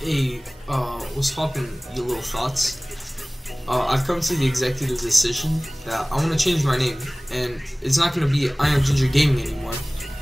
Hey, uh, what's poppin', you little thoughts? Uh, I've come to the executive decision that I want to change my name, and it's not gonna be I am Ginger Gaming anymore.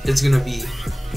It's gonna be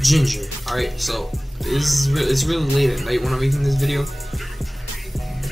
Ginger. All right, so is re it's really late at night when I'm making this video,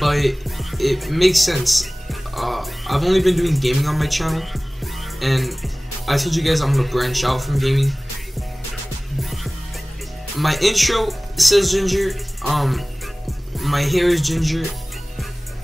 but it, it makes sense. Uh, I've only been doing gaming on my channel, and I told you guys I'm gonna branch out from gaming. My intro says Ginger. Um, my hair is ginger.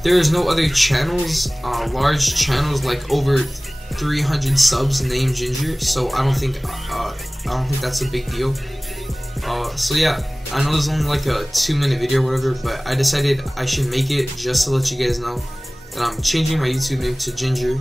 There is no other channels, uh, large channels like over 300 subs named Ginger, so I don't think uh, I don't think that's a big deal. Uh, so yeah, I know it's only like a two minute video or whatever, but I decided I should make it just to let you guys know that I'm changing my YouTube name to Ginger.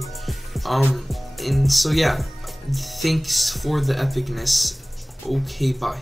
Um, and so yeah, thanks for the epicness. Okay, bye.